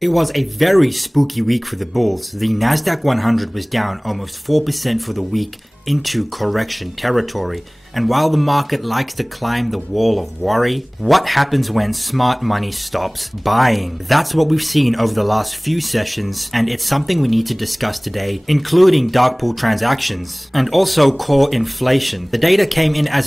It was a very spooky week for the bulls. The Nasdaq 100 was down almost 4% for the week into correction territory. And while the market likes to climb the wall of worry, what happens when smart money stops buying? That's what we've seen over the last few sessions, and it's something we need to discuss today, including dark pool transactions and also core inflation. The data came in as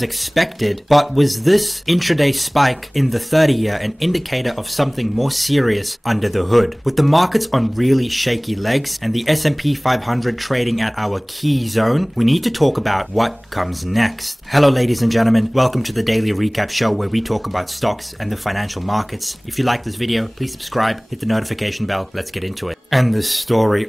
expected, but was this intraday spike in the 30 year an indicator of something more serious under the hood? With the markets on really shaky legs and the S&P 500 trading at our key zone, we need to talk about what comes next. Hello, ladies and gentlemen. Welcome to the daily recap show where we talk about stocks and the financial markets. If you like this video, please subscribe, hit the notification bell. Let's get into it. And the story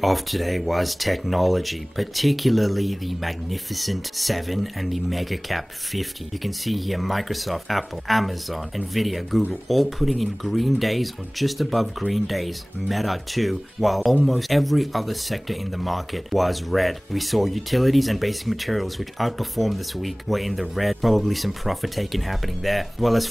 of today was technology, particularly the Magnificent 7 and the Mega Cap 50. You can see here Microsoft, Apple, Amazon, Nvidia, Google all putting in green days or just above green days, Meta too, while almost every other sector in the market was red. We saw utilities and basic materials which outperformed this week were in the red, probably some profit taking happening there, as well as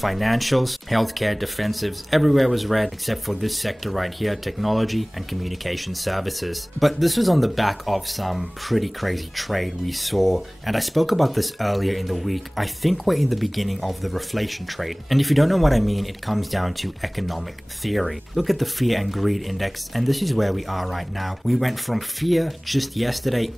financials, healthcare, defensives, everywhere was red except for this sector right here, technology and communication communication services. But this was on the back of some pretty crazy trade we saw, and I spoke about this earlier in the week. I think we're in the beginning of the reflation trade. And if you don't know what I mean, it comes down to economic theory. Look at the fear and greed index, and this is where we are right now. We went from fear just yesterday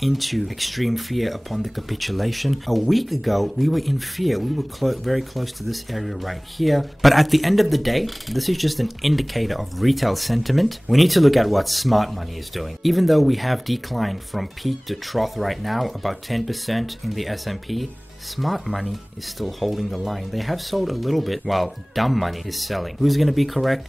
into extreme fear upon the capitulation. A week ago, we were in fear. We were clo very close to this area right here. But at the end of the day, this is just an indicator of retail sentiment. We need to look at what's smart money is doing. Even though we have declined from peak to trough right now, about 10% in the S&P, Smart money is still holding the line. They have sold a little bit while dumb money is selling. Who's going to be correct?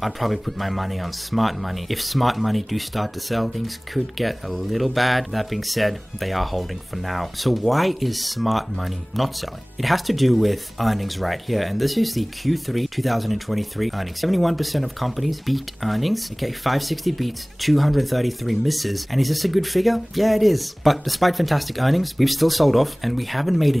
I'd probably put my money on smart money. If smart money do start to sell, things could get a little bad. That being said, they are holding for now. So why is smart money not selling? It has to do with earnings right here. And this is the Q3 2023 earnings. 71% of companies beat earnings. Okay, 560 beats, 233 misses. And is this a good figure? Yeah, it is. But despite fantastic earnings, we've still sold off and we haven't made a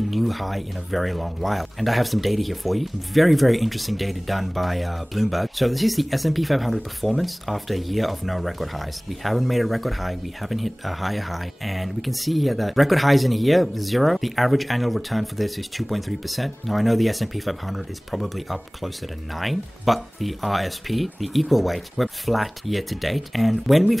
new high high in a very long while. And I have some data here for you. Very, very interesting data done by uh, Bloomberg. So this is the S&P 500 performance after a year of no record highs. We haven't made a record high. We haven't hit a higher high. And we can see here that record highs in a year, zero. The average annual return for this is 2.3%. Now I know the S&P 500 is probably up closer to nine, but the RSP, the equal weight, we're flat year to date. And when we've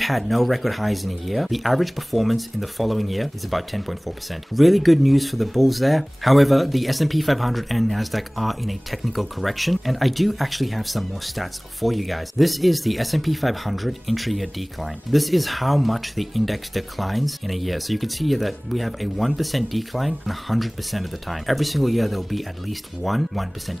had no record highs in a year, the average performance in the following year is about 10.4%. Really good news for the bulls there. However, the S&P 500 and Nasdaq are in a technical correction, and I do actually have some more stats for you guys. This is the S&P 500 intra-year decline. This is how much the index declines in a year. So you can see here that we have a 1% decline and 100% of the time. Every single year there'll be at least one 1%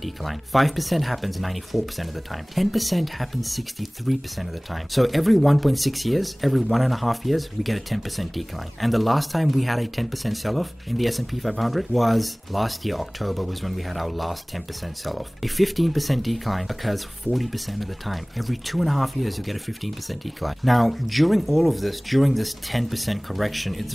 decline. 5% happens 94% of the time. 10% happens 63% of the time. So every 1.6 years, every one and a half years, we get a 10% decline. And the last time we had a 10% sell-off in the S&P 500 was last year, October, was when we had our last 10% sell off. A 15% decline occurs 40% of the time. Every two and a half years, you get a 15% decline. Now, during all of this, during this 10% correction, it's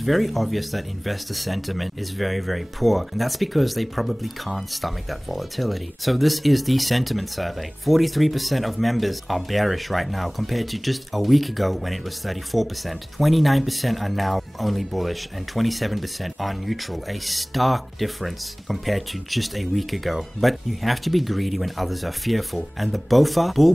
very obvious that investor sentiment is very, very poor. And that's because they probably can't stomach that volatility. So, this is the sentiment survey. 43% of members are bearish right now compared to just a week ago when it was 34%. 29% are now only bullish and 27% are neutral, a stark difference compared to just a week ago. But you have to be greedy when others are fearful. And the BOFA bull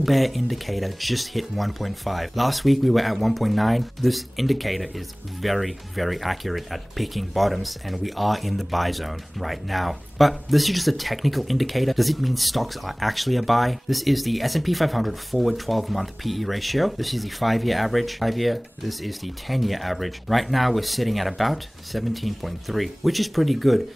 bear indicator just hit 1.5. Last week we were at 1.9. This indicator is very, very accurate at picking bottoms and we are in the buy zone right now. But this is just a technical indicator. Does it mean stocks are actually a buy? This is the S&P 500 forward 12 month PE ratio. This is the 5 year average, 5 year. This is the 10 year average. Right now we're sitting at about 17.3, which is pretty good.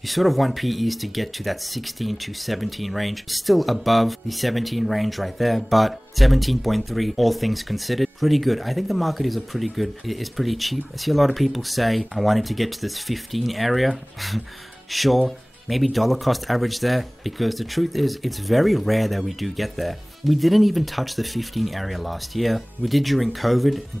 You sort of want PEs to get to that 16 to 17 range, still above the 17 range right there, but 17.3 all things considered pretty good. I think the market is a pretty good is pretty cheap. I see a lot of people say i wanted to get to this 15 area. Sure maybe dollar cost average there because the truth is it's very rare that we do get there we didn't even touch the 15 area last year. We did during COVID in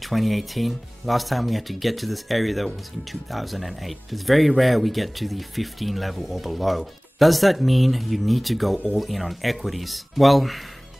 2018. Last time we had to get to this area though was in 2008. It's very rare we get to the 15 level or below. Does that mean you need to go all in on equities? Well,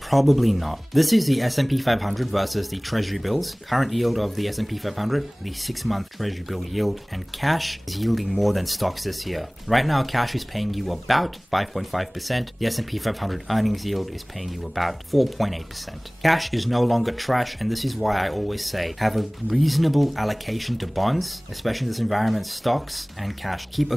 Probably not. This is the S&P 500 versus the Treasury bills. Current yield of the S&P 500, the 6-month Treasury bill yield, and cash is yielding more than stocks this year. Right now, cash is paying you about 5.5%. The S&P 500 earnings yield is paying you about 4.8%. Cash is no longer trash, and this is why I always say have a reasonable allocation to bonds, especially in this environment, stocks and cash. Keep a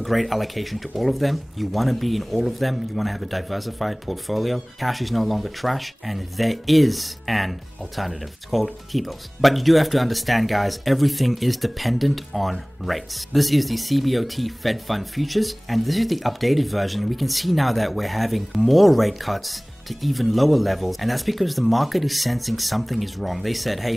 great allocation to all of them. You want to be in all of them. You want to have a diversified portfolio. Cash is no longer trash and there is an alternative. It's called T-bills. But you do have to understand guys, everything is dependent on rates. This is the CBOT Fed Fund Futures and this is the updated version. We can see now that we're having more rate cuts to even lower levels. And that's because the market is sensing something is wrong. They said, hey,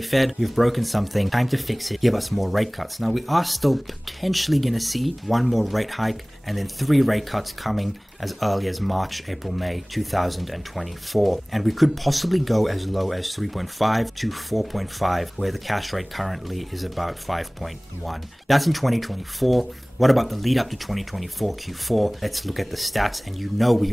Fed, you've broken something. Time to fix it. Give us more rate cuts. Now, we are still potentially going to see one more rate hike and then three rate cuts coming as early as March, April, May 2024. And we could possibly go as low as 3.5 to 4.5, where the cash rate currently is about 5.1. That's in 2024. What about the lead up to 2024 Q4? Let's look at the stats. And you know, we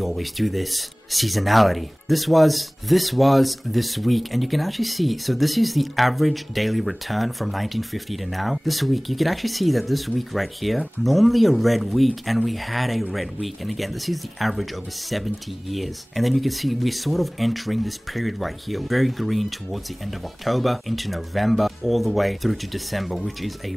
always do this seasonality. This was, this was this week, and you can actually see, so this is the average daily return from 1950 to now. This week, you can actually see that this week right here, normally a red week, and we had a red week. And again, this is the average over 70 years. And then you can see we're sort of entering this period right here, very green towards the end of October into November, all the way through to December, which is a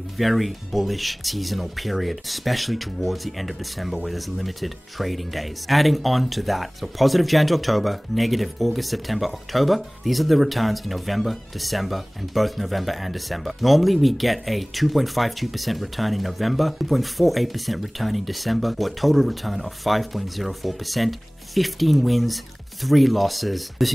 very bullish seasonal period, especially towards the end of December where there's limited trading days. Adding on to that, so positive Jan to October, negative August, September, October. These are the returns in November, December, and both November and December. Normally we get a 2.52% return in November, 2.48% return in December, for a total return of 5.04%, 15 wins, three losses. This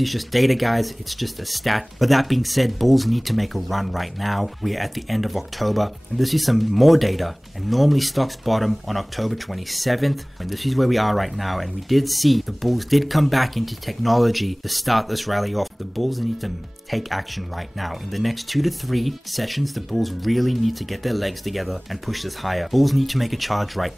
is just data, guys. It's just a stat. But that being said, Bulls need to make a run right now. We are at the end of October, and this is some more data. And normally stocks bottom on October 27th, and this is where we are right now. And we did see the Bulls did come back into technology to start this rally off. The Bulls need to take action right now. In the next two to three sessions, the Bulls really need to get their legs together and push this higher. Bulls need to make a charge right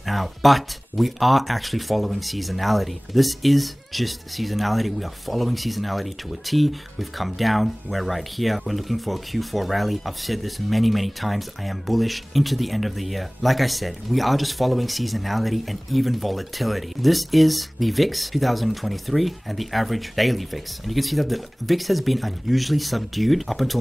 now, but we are actually following seasonality. This is just seasonality. We are following seasonality to a T. We've come down. We're right here. We're looking for a Q4 rally. I've said this many, many times. I am bullish into the end of the year. Like I said, we are just following seasonality and even volatility. This is the VIX 2023 and the average daily VIX. And you can see that the VIX has been unusually subdued up until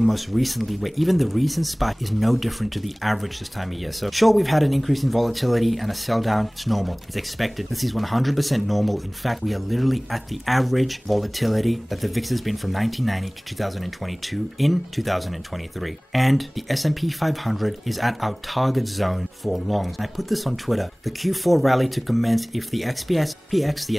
most recently, where even the recent spike is no different to the average this time of year. So sure, we've had an increase in volatility and a sell down. It's normal. It's expected. This is 100% normal. In fact, we are literally at the average volatility that the VIX has been from 1990 to 2022 in 2023. And the S&P 500 is at our target zone for longs. I put this on Twitter. The Q4 rally to commence if the XPS PX, the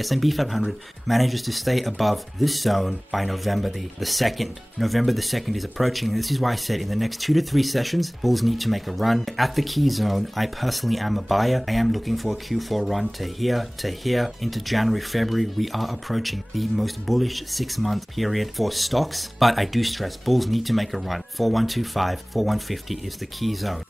S&P 500, manages to stay above this zone by November the, the 2nd. November the 2nd is approaching. And this is why I said in the next two to three sessions, bulls need to make a run. At the key zone, I personally am a buyer. I am looking for a Q4 run to here, to here, into January, February. We are approaching the most bullish six month period for stocks, but I do stress bulls need to make a run. 4125, 4150 is the key zone.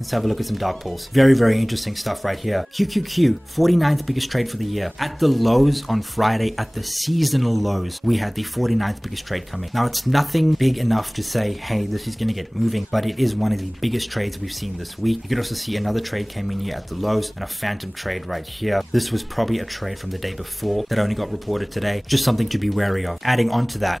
Let's have a look at some dark pools. Very, very interesting stuff right here. QQQ, 49th biggest trade for the year. At the lows on Friday, at the seasonal lows, we had the 49th biggest trade coming. Now it's nothing big enough to say, hey, this is going to get moving, but it is one of the biggest trades we've seen this week. You could also see another trade came in here at the lows and a phantom trade right here. This was probably a trade from the day before that only got reported today. Just something to be wary of. Adding on to that,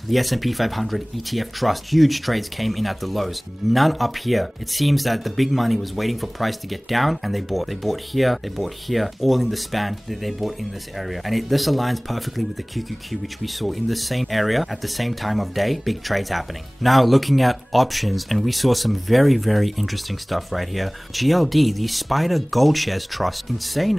the S&P 500 ETF Trust, huge trades came in at the lows. None up here. It seems that the big money was waiting for price to get down and they bought. They bought here, they bought here, all in the span that they bought in this area. And it, this aligns perfectly with the QQQ, which we saw in the same area at the same time of day, big trades happening. Now looking at options and we saw some very, very interesting stuff right here. GLD, the SPDR Gold Shares Trust, insane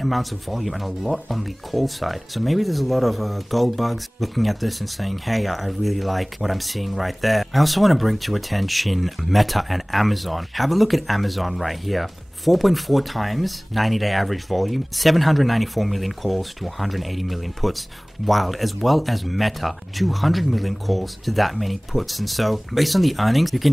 amounts of volume and a lot on the call side. So maybe there's a lot of uh, gold bugs looking at this and saying, hey, I really like what I'm seeing right there. I also want to bring to attention Meta and Amazon. Have a look at Amazon right here. 4.4 times 90 day average volume, 794 million calls to 180 million puts, wild, as well as Meta, 200 million calls to that many puts. And so, based on the earnings, you can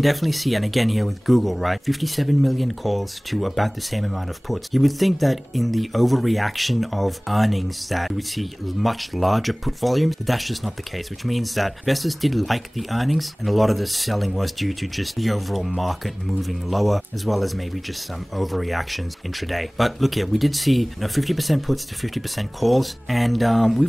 definitely see, and again here with Google, right, 57 million calls to about the same amount of puts. You would think that in the overreaction of earnings, that you would see much larger put volumes, but that's just not the case, which means that investors did like the earnings and a lot of the selling was due to just the overall market moving lower, as well as maybe just some overreactions intraday. But look here, we did see you know, 50% puts to 50% calls, and um, we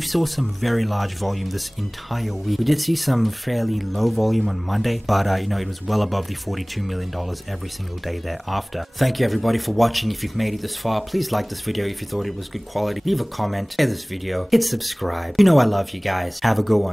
saw some very large volume this entire week. We did see some fairly low volume on Monday, but uh, you know, it was well above the $42 million every single day thereafter. Thank you everybody for watching. If you've made it this far, please like this video if you thought it was good quality. Leave a comment, share this video, hit subscribe. You know I love you guys. Have a good one.